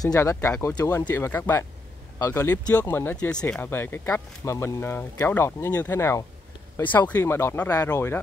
Xin chào tất cả cô chú, anh chị và các bạn. Ở clip trước mình đã chia sẻ về cái cách mà mình ờ, kéo đọt như như thế nào. Vậy sau khi mà đọt nó ra rồi đó,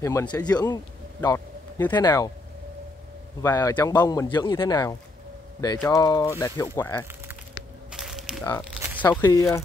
Thì mình sẽ dưỡng đọt như thế nào Và ở trong bông mình dưỡng như thế nào Để cho đạt hiệu quả. Đó. Sau khi ờ,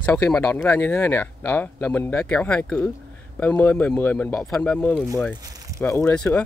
sau khi mà đọt nó ra như thế này nè, Đó, là mình đã kéo hai cữ 30 10 10 mình bỏ phân 30 10 10 Và u đế sữa,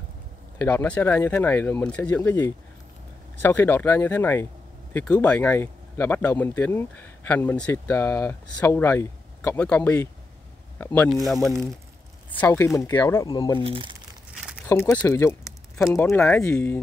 Thì đọt nó sẽ ra như thế này, rồi mình sẽ dưỡng cái gì? Sau khi đọt ra như thế này thì cứ 7 ngày là bắt đầu mình tiến hành mình xịt uh, sâu rầy cộng với combi. Mình là mình sau khi mình kéo đó mà mình không có sử dụng phân bón lá gì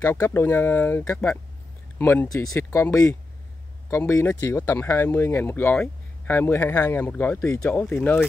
cao cấp đâu nha các bạn. Mình chỉ xịt combi. Combi nó chỉ có tầm 20 ngàn một gói 20 22 ngàn một gói tùy chỗ tùy nơi.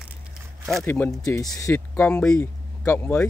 Đó thì mình chỉ xịt combi cộng với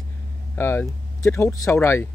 uh, chích hút sâu rầy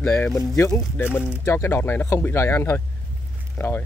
để mình dưỡng để mình cho cái đọt này nó không bị rầy ăn thôi. Rồi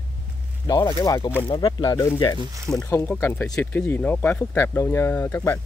đó là cái bài của mình nó rất là đơn giản. Mình không có cần phải xịt cái gì nó quá phức tạp đâu nha các bạn.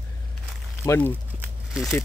Mình chỉ xịt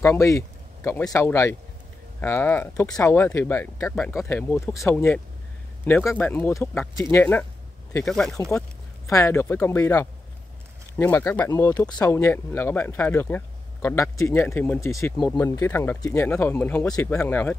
combi cộng với sâu rầy. Đó, thuốc sâu á, thì bạn các bạn có thể mua thuốc sâu nhện. Nếu các bạn mua thuốc đặc trị nhện á, thì các bạn không có pha được với combi đâu. Nhưng mà các bạn mua thuốc sâu nhện là các bạn pha được nhé còn đặc trị nhện thì mình chỉ xịt một mình cái thằng đặc trị nhện đó thôi mình không có xịt với thằng nào hết.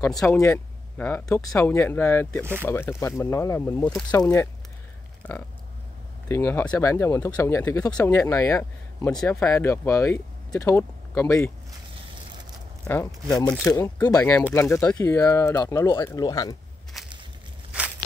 Còn sâu nhện đó, thuốc sâu nhện ra tiệm thuốc bảo vệ thực vật mình nói là mình mua thuốc sâu nhện. Đó. thì họ sẽ bán cho mình thuốc sâu nhện. Thì cái thuốc sâu nhện này á mình sẽ pha được với chất hút combi. Đó giờ mình sưỡng cứ 7 ngày một lần cho tới khi ờ, đọt nó lụa lụa hẳn.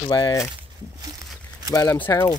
Và và làm sao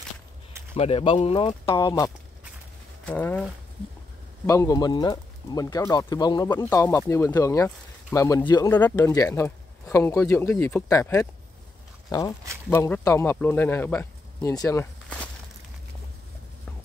mà để bông nó to mập? Đó bông của mình á, mình kéo đọt thì bông nó vẫn to mập như bình thường nhá. Mà mình dưỡng nó rất đơn giản thôi, không có dưỡng cái gì phức tạp hết. Đó, bông rất to mập luôn đây này các bạn, nhìn xem này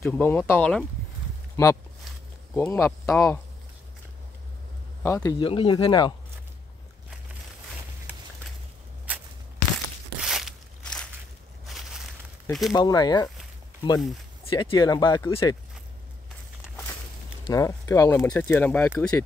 chùm bông nó to lắm, mập, cuống mập to. Đó, thì dưỡng cái như thế nào? Thì cái bông này á, mình sẽ chia làm ba cữ xịt đó cái bông này mình sẽ chia làm ba cữ xịt.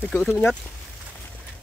Cái cữ thứ nhất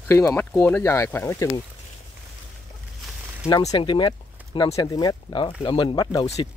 khi mà mắt cua nó dài khoảng cái chừng 5 cm 5 cm đó là mình bắt đầu xịt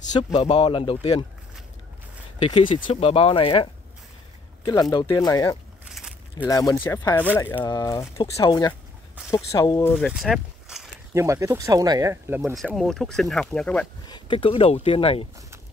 super bo lần đầu tiên. Thì khi xịt super bo này á cái lần đầu tiên này á là mình sẽ pha với lại uh, thuốc sâu nha thuốc sâu rệt sáp nhưng mà cái thuốc sâu này á là mình sẽ mua thuốc sinh học nha các bạn. Cái cữ đầu tiên này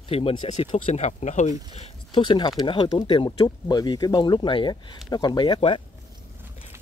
thì mình sẽ xịt thuốc sinh học. Nó hơi thuốc sinh học thì nó hơi tốn tiền một chút bởi vì cái bông lúc này ấy, nó còn bé quá.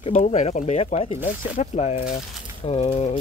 Cái bông lúc này nó còn bé quá thì nó sẽ rất là uh,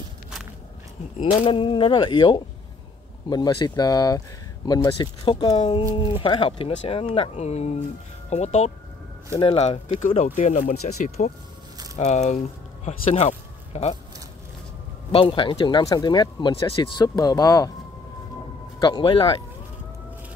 nó nó nó rất là yếu. Mình mà xịt uh, mình mà xịt thuốc uh, hóa học thì nó sẽ nặng không có tốt. Cho nên là cái cữ đầu tiên là mình sẽ xịt thuốc uh, sinh học. Đó. Bông khoảng chừng 5 cm mình sẽ xịt super bo cộng với lại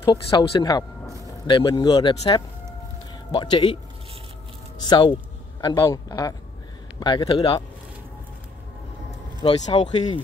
thuốc sâu sinh học để mình ngừa rệp sáp bọ trĩ sâu ăn bông đó. Bài cái thứ đó. Rồi sau khi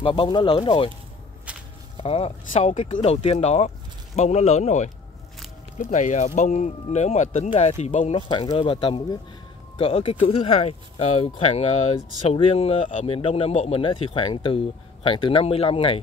mà bông nó lớn rồi đó, sau cái cữ đầu tiên đó bông nó lớn rồi lúc này à, bông nếu mà tính ra thì bông nó khoảng rơi vào tầm cái cỡ cái cữ thứ hai. À, khoảng à, sầu riêng à, ở miền đông nam bộ mình ấy, thì khoảng từ khoảng từ 55 ngày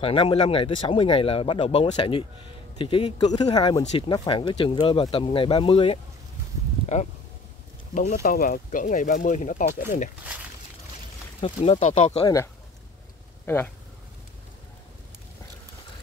khoảng 55 ngày tới 60 ngày là bắt đầu bông nó sẽ nhụy. Thì cái cữ thứ hai mình xịt nó khoảng cái chừng rơi vào tầm ngày 30 ấy. Đó. bông nó to vào cỡ ngày 30 thì nó to cỡ này nè. Nó, nó to to cỡ này nè. Đây nè.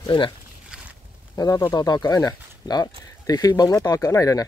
Đây nè. Nó to to to to cỡ này nè. Đó. Thì khi bông nó to cỡ này rồi nè.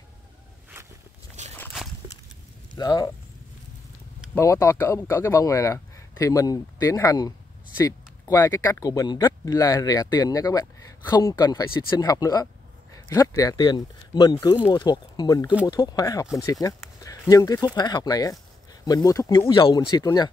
Đó. Bông nó to cỡ cỡ cái bông này nè. Thì mình tiến hành xịt qua cái cách của mình rất là rẻ tiền nha các bạn. Không cần phải xịt sinh học nữa. Rất rẻ tiền. Mình cứ mua thuộc mình cứ mua thuốc hóa học mình xịt nhé nhưng cái thuốc hóa học này á mình mua thuốc nhũ dầu mình xịt luôn nha.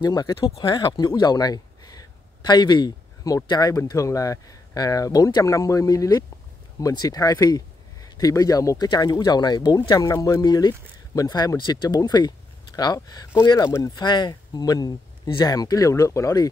Nhưng mà cái thuốc hóa học nhũ dầu này thay vì một chai bình thường là à, 450 ml mình xịt hai phi thì bây giờ một cái chai nhũ dầu này 450 ml mình pha mình xịt cho 4 phi. Đó có nghĩa là mình pha mình giảm cái liều lượng của nó đi.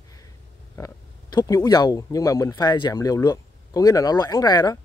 Ờ, thuốc nhũ dầu nhưng mà mình pha giảm liều lượng. Có nghĩa là nó loãng ra đó.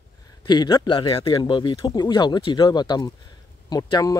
Thì rất là rẻ tiền bởi vì thuốc nhũ dầu nó chỉ rơi vào tầm 100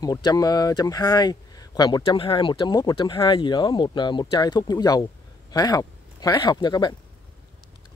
100 120 khoảng 120 101 120 gì đó một ờ, một chai thuốc nhũ dầu hóa học. Hóa học nha các bạn.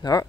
Đó.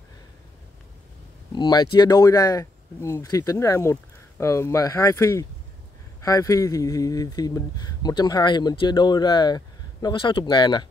Mà chia đôi ra ừ, thì tính ra một uh, mà hai phi. Hai phi thì thì, thì mình 120 thì mình chia đôi ra nó có 60 ngàn à.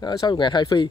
60 ngàn hai phi.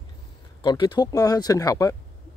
Còn cái thuốc ờ, sinh học á,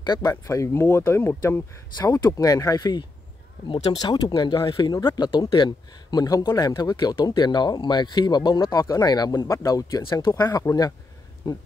các bạn phải mua tới 160 ngàn hai phi. 160 ngàn cho hai phi nó rất là tốn tiền. Mình không có làm theo cái kiểu tốn tiền đó, mà khi mà bông nó to cỡ này là mình bắt đầu chuyển sang thuốc hóa học luôn nha.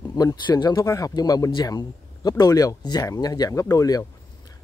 Mình chuyển sang thuốc hóa học nhưng mà mình giảm gấp đôi liều, giảm nha, giảm gấp đôi liều.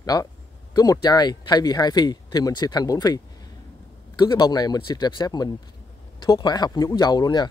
Đó, cứ một chai thay vì hai phi thì mình xịt thành 4 phi. Cứ cái bông này mình xịt rẹp xếp mình thuốc hóa học nhũ dầu luôn nha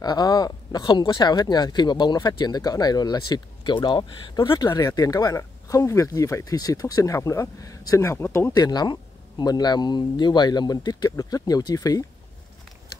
đó, nó không có sao hết nha. Khi mà bông nó phát triển tới cỡ này rồi là xịt kiểu đó nó rất là rẻ tiền các bạn ạ. Không việc gì phải thì xịt thuốc sinh học nữa. Sinh học nó tốn tiền lắm. Mình làm như vậy là mình tiết kiệm được rất nhiều chi phí.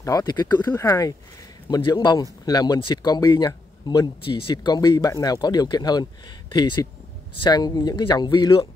Đó thì cái cữ thứ hai mình dưỡng bông là mình xịt combi nha. Mình chỉ xịt combi bạn nào có điều kiện hơn thì xịt sang những cái dòng vi lượng.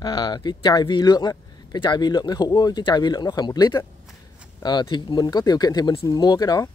À, cái chai vi lượng á cái chai vi lượng cái hũ cái chai vi lượng nó khoảng một lít á. À, thì mình có điều kiện thì mình mua cái đó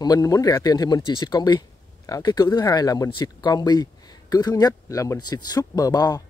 mình muốn rẻ tiền thì mình chỉ xịt combi. Đó, cái cữ thứ hai là mình xịt combi. Cữ thứ nhất là mình xịt super bo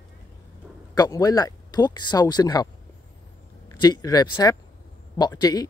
cộng với lại thuốc sâu sinh học. Trị rệp xếp bọ chỉ.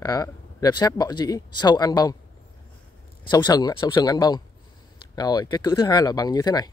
Đó, rệp xếp bọ chỉ sâu ăn bông. Sâu sừng sâu sừng ăn bông. Rồi cái cữ thứ hai là bằng như thế này.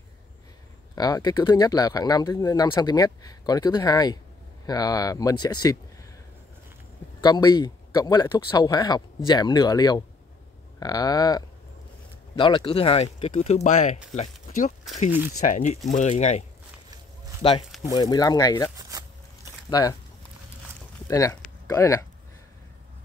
Đó, cái cữ thứ nhất là khoảng 5 tới 5 cm còn cái cữ thứ hai à, mình sẽ xịt combi cộng với lại thuốc sâu hóa học giảm nửa liều đó, đó là cữ thứ hai. Cái cữ thứ ba là trước khi xả nhụy 10 ngày. Đây 10 15 ngày đó. Đây à. Đây nè cỡ này nè.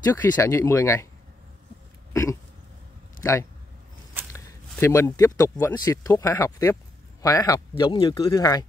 Trước khi xả nhụy 10 ngày. Đây. Thì mình tiếp tục vẫn xịt thuốc hóa học tiếp. Hóa học giống như cữ thứ hai.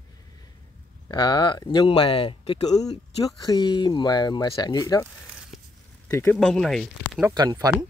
Đó, nhưng mà cái cữ trước khi mà mà xả nhụy đó thì cái bông này nó cần phấn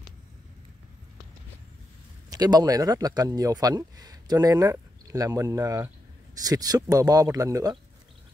cái bông này nó rất là cần nhiều phấn. Cho nên á là mình à, xịt super bo một lần nữa.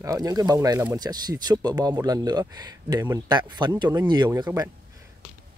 Đó, những cái bông này là mình sẽ xịt super bo một lần nữa để mình tạo phấn cho nó nhiều nha các bạn.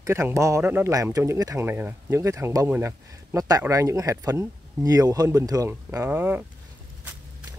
Cái thằng bo đó nó làm cho những cái thằng này nè những cái thằng bông này nè nó tạo ra những hạt phấn nhiều hơn bình thường. Đó.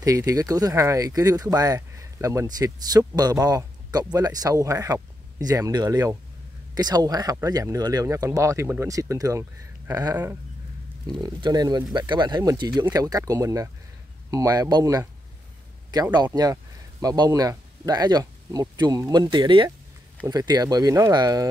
Thì thì cái cữ thứ hai cái cữ thứ ba là mình xịt super bo cộng với lại sâu hóa học giảm nửa liều. Cái sâu hóa học nó giảm nửa liều nha còn bo thì mình vẫn xịt bình thường. À, cho nên mình, các bạn thấy mình chỉ dưỡng theo cái cách của mình nè. Mà bông nè kéo đọt nha. Mà bông nè đã chưa? Một chùm minh tỉa đi ấy, mình phải tỉa bởi vì nó là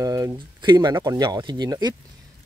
khi mà nó còn nhỏ thì nhìn nó ít.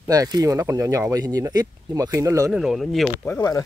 Này khi mà nó còn nhỏ nhỏ vậy thì nhìn nó ít. Nhưng mà khi nó lớn lên rồi nó nhiều quá các bạn ơi.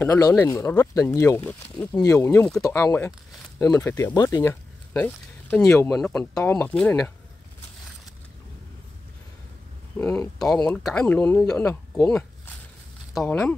Nó lớn lên nó rất là nhiều nó nhiều như một cái tổ ong vậy nên mình phải tỉa bớt đi nha. Đấy nó nhiều mà nó còn to mập như thế này nè to bằng con cái mình luôn, nó giỡn đâu, cuống à. To lắm.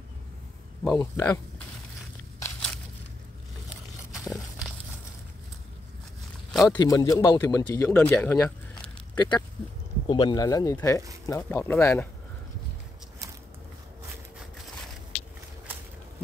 Bông, đã không? Đó, thì mình dưỡng bông thì mình chỉ dưỡng đơn giản thôi nha. Cái cách của mình là nó như thế. Nó đọt nó ra nè.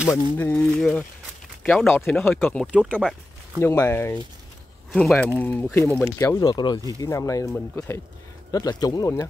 Mình thì ờ, kéo đọt thì nó hơi cực một chút các bạn. Nhưng mà nhưng mà khi mà mình kéo được rồi thì cái năm nay mình có thể rất là trúng luôn nhá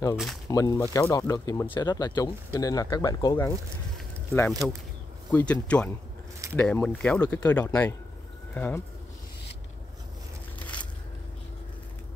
ừ, mình mà kéo đọt được thì mình sẽ rất là trúng cho nên là các bạn cố gắng làm theo quy trình chuẩn để mình kéo được cái cây đọt này. Đó.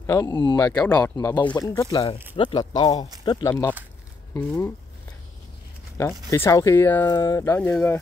đó mà kéo đọt mà bông vẫn rất là rất là to rất là mập. Ừ. đó thì sau khi ờ, đó như ờ,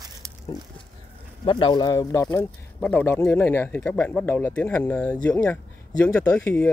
bắt đầu là đọt nó bắt đầu đọt như thế này nè thì các bạn bắt đầu là tiến hành ờ, dưỡng nha. Dưỡng cho tới khi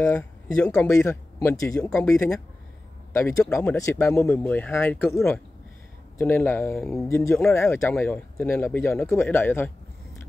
dưỡng combi thôi. Mình chỉ dưỡng combi thôi nhé tại vì trước đó mình đã xịt 30 10 12 cữ rồi. Cho nên là dinh dưỡng nó đã ở trong này rồi. Cho nên là bây giờ nó cứ bể đẩy thôi.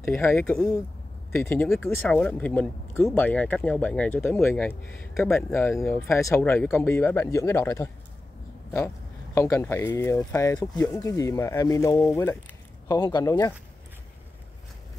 Thì hai cái cữ thì thì những cái cữ sau đó thì mình cứ 7 ngày cách nhau 7 ngày cho tới 10 ngày. Các bạn uh, pha sâu rầy với combi các bạn dưỡng cái đọt này thôi. Đó. Không cần phải ờ, pha thuốc dưỡng cái gì mà amino với lại không không cần đâu nhá.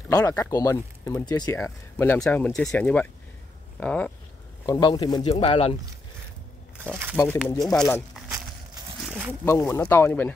Đó là cách của mình thì mình chia sẻ. Mình làm sao mình chia sẻ như vậy. Đó. Còn bông thì mình dưỡng 3 lần đó, bông thì mình dưỡng 3 lần. Bông mà nó to như vậy nè.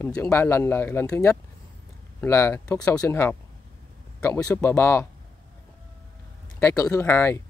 Mình dưỡng 3 lần là lần thứ nhất là thuốc sâu sinh học cộng với super bo. Cái cử thứ hai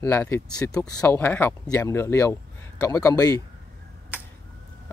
là thịt xịt thuốc sâu hóa học giảm nửa liều cộng với combi.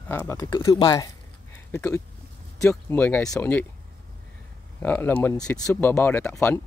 Đó, và cái cữ thứ ba cái cữ trước 10 ngày sổ nhụy. Đó là mình xịt super bo để tạo phấn.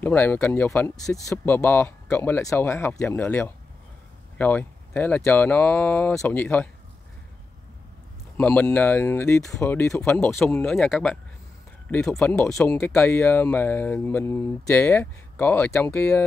Lúc này mình cần nhiều phấn xịt super bo cộng với lại sâu hóa học giảm nửa liều. Rồi thế là chờ nó sổ nhị thôi. Mà mình à, đi đi thụ phấn bổ sung nữa nha các bạn. Đi thụ phấn bổ sung cái cây à, mà mình chế có ở trong cái à,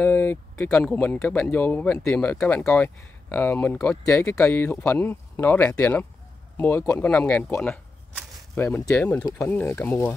cái cân của mình. Các bạn vô các bạn tìm các bạn coi. À, mình có chế cái cây thụ phấn nó rẻ tiền lắm. Mua cái cuộn có 5 ngàn cuộn à. Về mình chế mình thụ phấn cả mùa.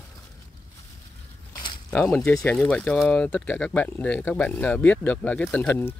Đó mình chia sẻ như vậy cho tất cả các bạn để các bạn biết được là cái tình hình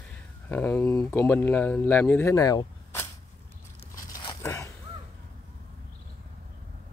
Ờ, của mình là làm như thế nào?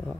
Đó.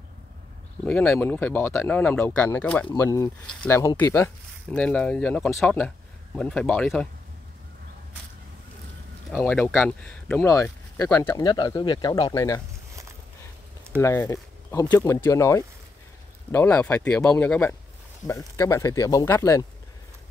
mấy cái này mình cũng phải bỏ tại nó nằm đầu cành các bạn. Mình làm không kịp á, nên là giờ nó còn sót nè. Mình phải bỏ đi thôi. Ở ngoài đầu cành. Đúng rồi, cái quan trọng nhất ở cái việc kéo đọt này nè, là hôm trước mình chưa nói. Đó là phải tỉa bông nha các bạn. Các bạn phải tỉa bông gắt lên.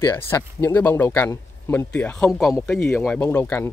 Tỉa sạch những cái bông đầu cành mình tỉa không còn một cái gì ở ngoài bông đầu cành.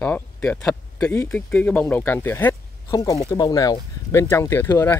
Đó tỉa thật kỹ cái cái cái bông đầu cành tỉa hết. Không còn một cái bông nào bên trong tỉa thưa đây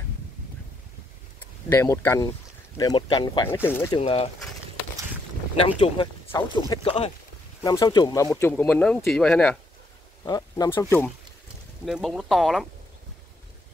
để một cành để một cành khoảng cái chừng cái chừng uh, năm chùm thôi sáu chùm hết cỡ thôi. Năm sáu chùm mà một chùm của mình nó chỉ vậy thôi nè. Đó năm sáu chùm. Nên bông nó to lắm.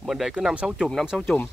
Mình để cứ năm sáu chùm năm sáu chùm.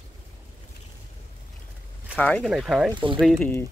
Thái cái này thái. Còn ri thì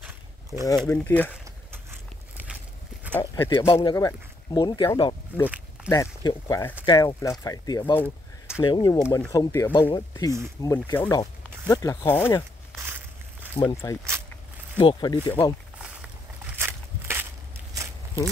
uh, bên kia. Đấy, phải tỉa bông nha các bạn. Muốn kéo đọt được đạt hiệu quả cao là phải tỉa bông. Nếu như mà mình không tỉa bông ấy, thì mình kéo đọt rất là khó nha. Mình phải buộc phải đi tỉa bông. Ừ.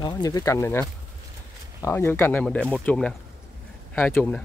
Đó như cái cành này nè. Đó như cái cành này mình để một chùm nè. Hai chùm nè.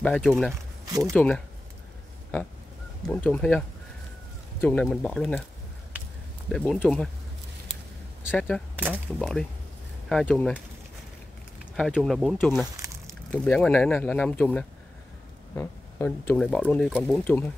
Ba chùm nè. Bốn chùm nè. Đó bốn chùm thấy chưa? Chùm này mình bỏ luôn nè. Để bốn chùm thôi xét chứ. Đó, mình bỏ đi. Hai chùm này. Hai chùm là bốn chùm này. chùm bé ngoài này nè, là năm chùm nè. Đó. chùm này bỏ luôn đi, còn bốn chùm thôi.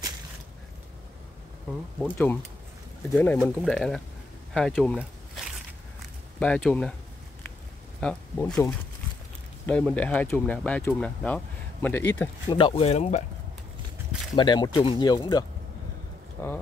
Bốn chùm. Ở dưới này mình cũng để nè. Hai chùm nè. Ba chùm nè. Đó, bốn chùm. Đây mình để hai chùm nè, ba chùm nè. Đó, mình để ít thôi. Nó đậu ghê lắm các bạn. Mà để một chùm nhiều cũng được. Đó.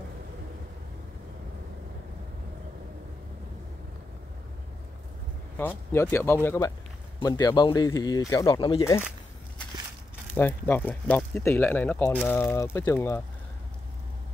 Đó nhớ tỉa bông nha các bạn. Mình tỉa bông đi thì kéo đọt nó mới dễ. Đây đọt này đọt cái tỷ lệ này nó còn uh, có chừng uh,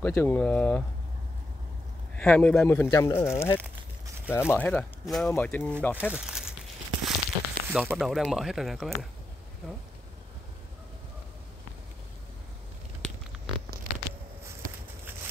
có chừng uh, 20 30 phần trăm nữa là nó hết là nó mở hết rồi nó mở trên đọt hết rồi. Đọt bắt đầu đang mở hết rồi nè các bạn nè. Đó.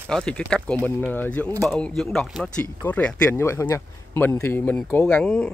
Đó thì cái cách của mình ờ, dưỡng bông dưỡng đọt nó chỉ có rẻ tiền như vậy thôi nha. Mình thì mình cố gắng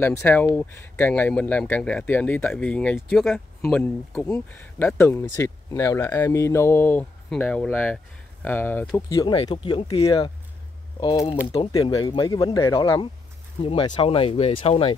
làm sao càng ngày mình làm càng rẻ tiền đi tại vì ngày trước á mình cũng đã từng xịt nào là amino nào là uh, thuốc dưỡng này thuốc dưỡng kia. Ô mình tốn tiền về mấy cái vấn đề đó lắm. Nhưng mà sau này về sau này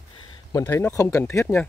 mình thấy nó không cần thiết nha.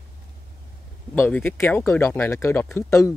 Bởi vì cái kéo cơ đọt này là cơ đọt thứ tư.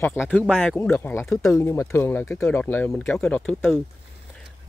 Hoặc là thứ ba cũng được hoặc là thứ tư nhưng mà thường là cái cơ đọt này mình kéo cơ đọt thứ tư.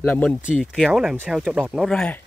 Là mình chỉ kéo làm sao cho đọt nó ra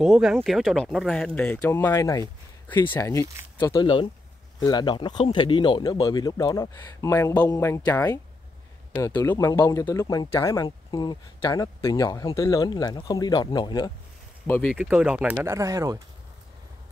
cố gắng kéo cho đọt nó ra để cho mai này khi xả nhụy cho tới lớn là đọt nó không thể đi nổi nữa bởi vì lúc đó nó mang bông mang trái. Ờ, từ lúc mang bông cho tới lúc mang trái mang ừ, trái nó từ nhỏ không tới lớn là nó không đi đọt nổi nữa bởi vì cái cơ đọt này nó đã ra rồi.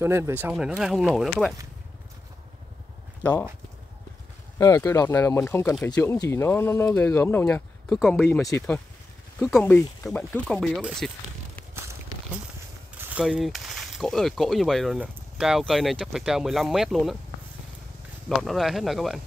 Cho nên về sau này nó ra không nổi nữa các bạn. Đó. À, cơ đọt này là mình không cần phải dưỡng gì nó nó nó ghê gớm đâu nha. Cứ combi mà xịt thôi. Cứ combi các bạn cứ combi các bạn xịt cây cỗi rồi cỗi như vậy rồi nè. Cao cây này chắc phải cao 15 mét luôn á. Đọt nó ra hết nè các bạn.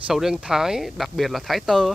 Sầu riêng thái, đặc biệt là thái tơ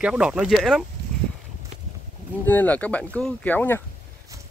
kéo đọt nó dễ lắm. Nên là các bạn cứ kéo nha.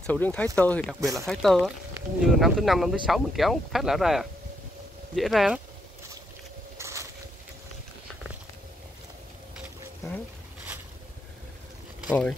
Sầu riêng thái tơ thì đặc biệt là thái tơ á. Như năm thứ năm năm thứ sáu mình kéo phát là ra à. dễ ra lắm. Đó. rồi.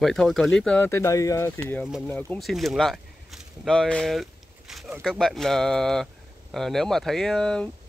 Vậy thôi, clip ờ, tới đây ờ, thì ờ, mình cũng xin dừng lại. Rồi các bạn nếu mà thấy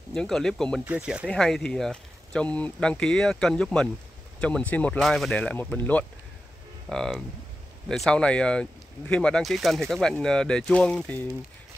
những clip của mình chia sẻ thấy hay thì cho đăng ký kênh giúp mình. Cho mình xin một like và để lại một bình luận. Để sau này khi mà đăng ký kênh thì các bạn để chuông thì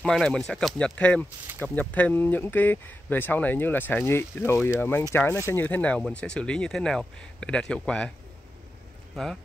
mai này mình sẽ cập nhật thêm, cập nhật thêm những cái về sau này như là xả nhị, rồi mang trái nó sẽ như thế nào, mình sẽ xử lý như thế nào để đạt hiệu quả. Đó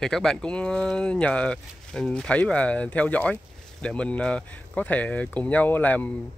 thì các bạn cũng ờ, nhờ ừ, thấy và theo dõi để mình ờ, có thể cùng nhau làm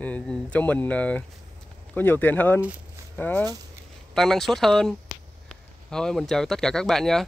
ừ, cho mình ờ, có nhiều tiền hơn. Đó, tăng năng suất hơn. Thôi, mình chào tất cả các bạn nha.